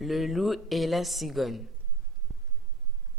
loup et la cigogne.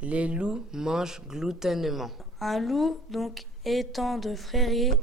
Les loups mangent gloutonnement. Un loup, donc étant de frérie,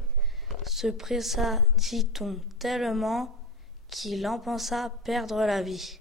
se pressa, dit-on, tellement qu'il en pensa perdre la vie?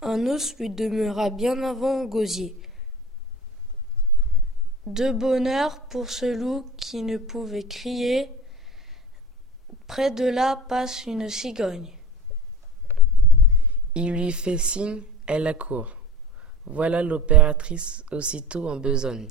Un os lui demeura bien avant gosier. De bonheur pour ce loup qui ne pouvait crier. Près de là passe une cigogne. Il lui fait signe, elle accourt. Voilà l'opératrice aussitôt en besogne.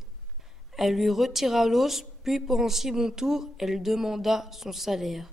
Elle lui retira l'os, puis pour un si bon tour, elle demanda son salaire.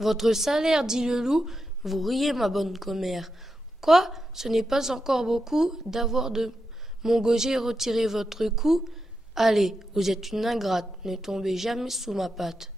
Votre salaire, dit le loup, vous riez, ma bonne commère. Quoi Ce n'est pas encore beaucoup d'avoir de mon gosier retiré votre cou? Allez, vous êtes une ingrate, ne tombez jamais sous ma patte.